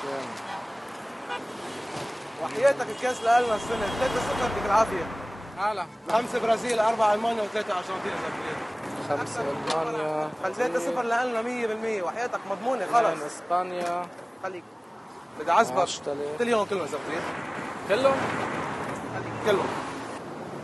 20 وحياتك الكاس لقالنا السنة 3 0 يعطيك العافية. هلا خمسة برازيل أربعة ألمانيا وثلاثة أرجنتين اذا بلاد خمسة ألمانيا. 3 0 لقالنا 100% وحياتك مضمونة خلص اثنين إسبانيا. خليك. بدي اعذبك 10000 كل كلهم اذا بتريد كلهم؟ خليك. كلهم.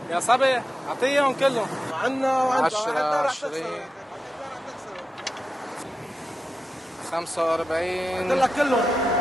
يا صبي أعطيهم كلهم. عنا وعندك. حتى رح تخسر. خمسة قلت وأربعين لك كلهم.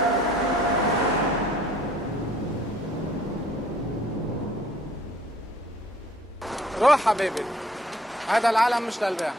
روح حبيبي. هذا العالم مش للبيع.